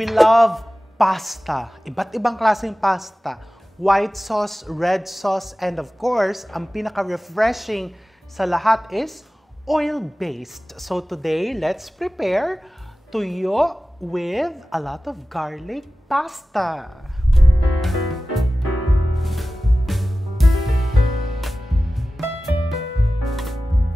we love pasta. Iba't ibang klaseng pasta. White sauce, red sauce, and of course, ang pinaka-refreshing sa lahat is oil-based. So today, let's prepare tuyo with a lot of garlic pasta.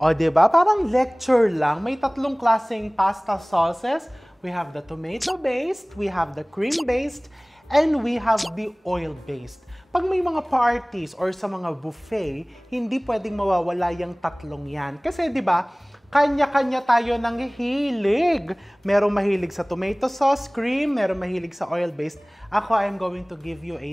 O, ba? Parang lecture lang. May tatlong klaseng pasta sauces. We have the tomato-based, we have the cream-based, and we have the oil-based. Pag may mga parties or sa mga buffet, hindi pwedeng mawawala yung tatlong yan. Kasi, ba, kanya-kanya tayo ng hilig. Merong mahilig sa tomato sauce, cream, merong mahilig sa oil-based. Ako, I'm going to give you a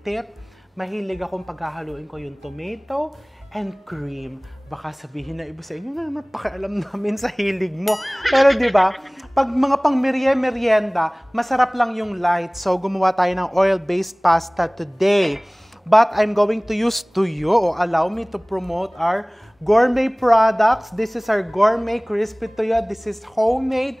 tip. Mahilig akong paghahaluin ko yung tomato and cream. Baka sabihin na iba sa inyo na naman pakialam namin sa hilig mo. Pero di ba, pag mga pang merienda, masarap lang yung light. So gumawa tayo ng oil-based pasta today. But I'm going to use tuyo o allow me to promote our gourmet products. This is our gourmet crispy tuyo. This is homemade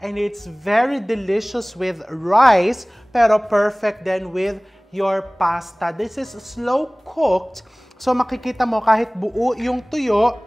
and it's very delicious with rice pero perfect then with your pasta. This is slow cooked So makikita mo kahit buo yung tuyo,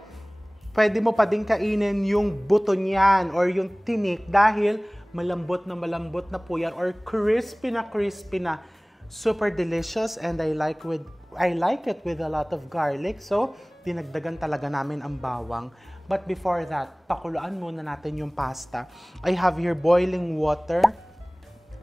pwede mo pa din kainin yung buto niyan or yung tinik dahil malambot na malambot na po yan or crispy na crispy na. Super delicious and I like with I like it with a lot of garlic. So, dinagdagan talaga namin ang bawang. But before that, pakuluan muna natin yung pasta. I have here boiling water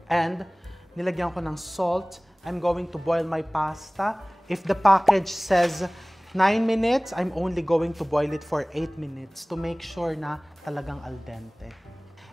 and nilagyan ko ng salt. I'm going to boil my pasta If the package says 9 minutes, I'm only going to boil it for 8 minutes to make sure na talagang al dente.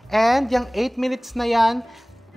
And yung 8 minutes na yan,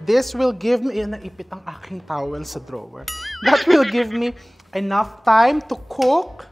this will give me, naipit ang aking towel sa drawer. That will give me enough time to cook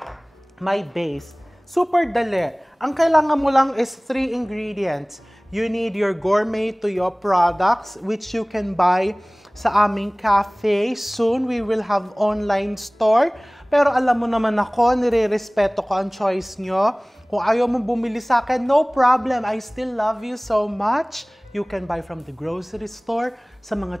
my base. Super dali. Ang kailangan mo lang is three ingredients. You need your gourmet to your products, which you can buy sa aming cafe. Soon, we will have online store. Pero alam mo naman ako, nire-respeto ko ang choice nyo. Kung ayaw mo bumili sa akin, no problem. I still love you so much. You can buy from the grocery store, sa mga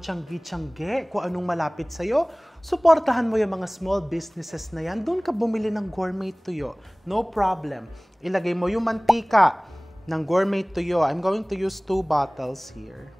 tiyanggi-tiyanggi, kung anong malapit sa'yo. Suportahan mo yung mga small businesses na yan. Doon ka bumili ng gourmet tuyo. No problem. Ilagay mo yung mantika ng gourmet tuyo. I'm going to use two bottles here.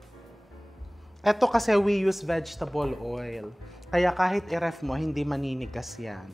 Ito kasi we use vegetable oil. Kaya kahit i-ref mo, hindi maninigas yan.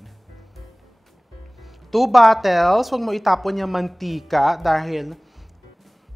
Two bottles, huwag mo itapon yung mantika dahil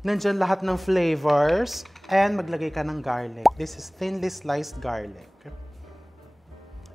nandyan lahat ng flavors. And maglagay ka ng garlic. This is thinly sliced garlic.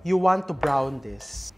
You want to brown this.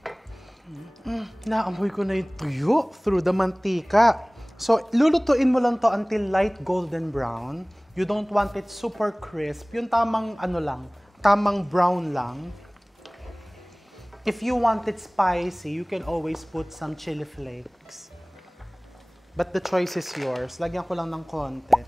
Mm, naamoy ko na yung tuyo through the mantika. So, lulutuin mo lang to until light golden brown. You don't want it super crisp. Yung tamang ano lang, tamang brown lang. If you want it spicy, you can always put some chili flakes. But the choice is yours. Lagyan ko lang ng konti.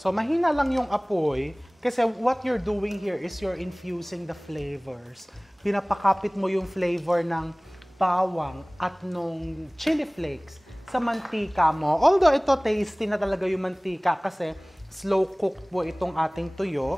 So, mahina lang yung apoy kasi what you're doing here is you're infusing the flavors. Pinapakapit mo yung flavor ng bawang at nung chili flakes sa mantika mo. Although ito tasty na talaga yung mantika kasi slow cooked po itong ating tuyo.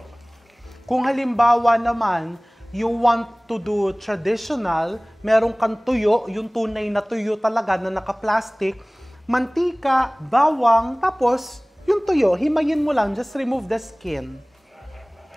Kung halimbawa naman, you want to do traditional, meron kang tuyo, yung tunay na tuyo talaga na naka-plastic, mantika, bawang, tapos yung tuyo, himayin mo lang, just remove the skin.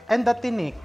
And the tinik.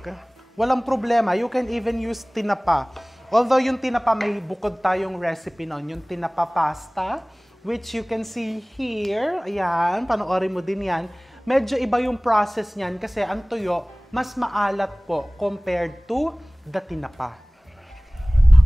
Walang problema. You can even use tinapa. Although yung tinapa, may bukod tayong recipe nun, yung tinapa pasta, which you can see here. Ayan, panoorin mo din yan. Medyo iba yung process niyan kasi ang tuyo mas maalat po compared to the tinapa.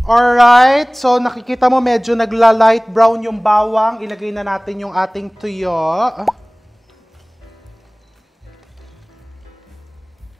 Alright, so nakikita mo medyo nagla-light brown yung bawang. Ilagay na natin yung ating tuyo.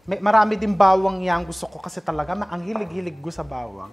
May, marami din bawang yan. Gusto ko kasi talaga, ang hilig-hilig ko sa bawang.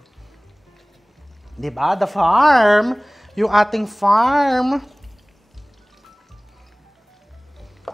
'Di ba? The farm yung ating farm.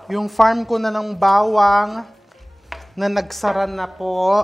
Yung farm ko na ng bawang na nagsara na po.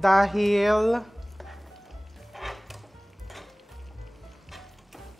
Dahil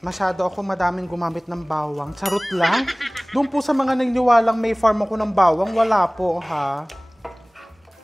masyado ako madaming gumamit ng bawang. Charot lang. Doon po sa mga naniniwalang may farm ako ng bawang, wala po ha.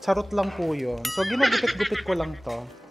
Charot lang po yun. So, ginugupit-gupit ko lang to.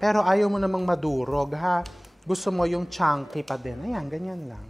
Pero ayaw mo namang madurog, ha? Gusto mo yung chunky pa din. Ayan, ganyan lang.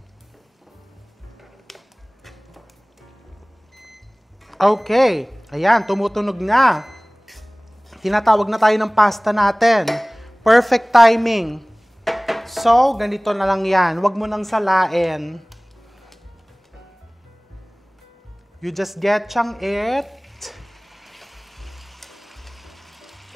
Okay. Ayan, tumutunog na. Tinatawag na tayo ng pasta natin. Perfect timing. So, ganito na lang yan. Huwag mo nang salain. You just get chang it.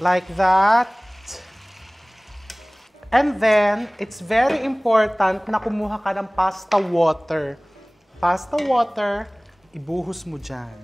Like that. And then, it's very important na kumuha ka ng pasta water. Pasta water, ibuhos mo dyan.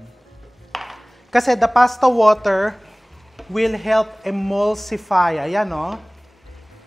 Kasi the pasta water will help emulsify, ayan o,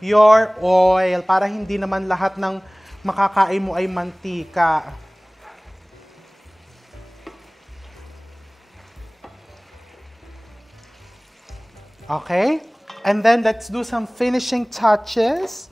your oil para hindi naman lahat ng makakain mo ay mantika. Okay? And then let's do some finishing touches.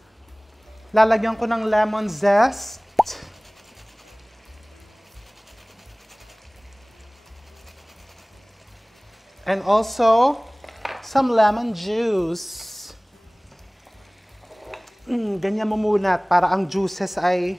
Lalagyan ko ng lemon zest. And also, some lemon juice. Mm, ganyan mo muna para ang juices ay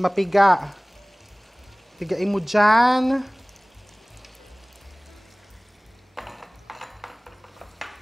mapiga. Pigain mo dyan.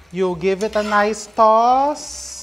You give it a nice toss.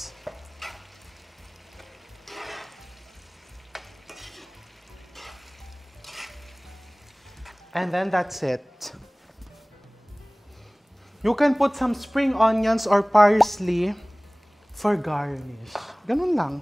And then that's it. You can put some spring onions or parsley for garnish. Ganun lang.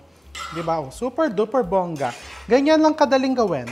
Di ba? Oh, super duper bongga. Ganyan lang kadaling gawin.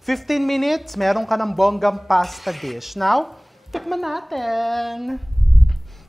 15 minutes, meron ka ng bonggang pasta dish. Now, tikman natin.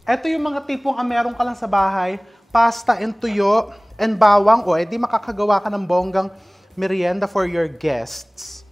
Ito yung mga tipong ah, meron ka lang sa bahay, pasta and tuyo and bawang, o edi makakagawa ka ng bonggang merienda for your guests.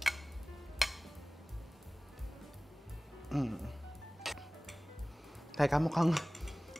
Mm. Teka, mukhang,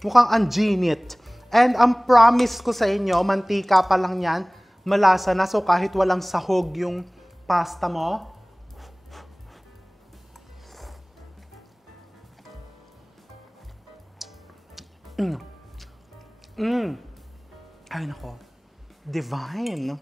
mukhang anginit. And ang promise ko sa inyo, mantika pa lang yan, malasa na. So kahit walang sahog yung pasta mo, Mm. Mm. Ay, nako. Divine.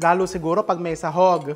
Lalo siguro pag may sahog.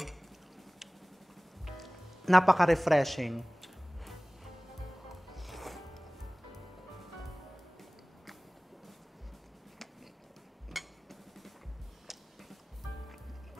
Napaka-refreshing.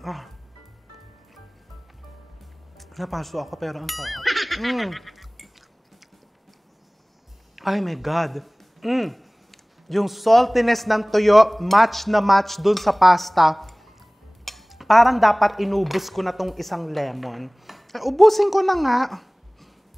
Ah. Napaso ako pero ang sarap. Mm. Ay my God. Mm yung saltiness ng tuyo, match na match dun sa pasta. Parang dapat inubos ko na tong isang lemon. Eh, ubusin ko na nga.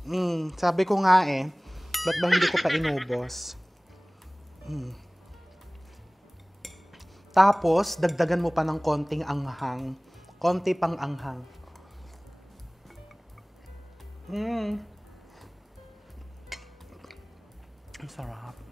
Mm, sabi ko nga eh, ba't ba hindi ko pa inubos? Mm. Tapos, dagdagan mo pa ng konting anghang. Konti pang anghang. Mm. Ang sarap.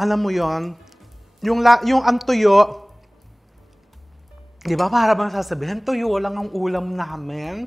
Alam mo yon yung, la, yung ang tuyo, di ba para bang sasabihin, tuyo lang ang ulam namin.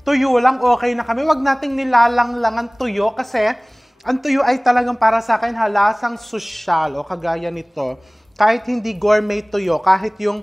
Tuyo lang, okay na kami. Huwag nating nilalang lang ang tuyo kasi ang tuyo ay talagang para sa akin halasang sosyal o kagaya nito. Kahit hindi gourmet tuyo, kahit yung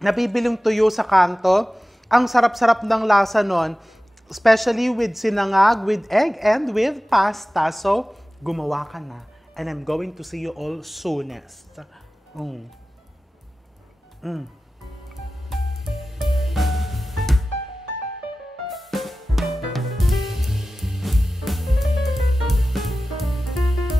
nabibiling tuyo sa kanto, ang sarap-sarap ng lasa nun, especially with sinangag, with egg, and with pasta. So, gumawa ka na and I'm going to see you all soonest. Mm. Mm.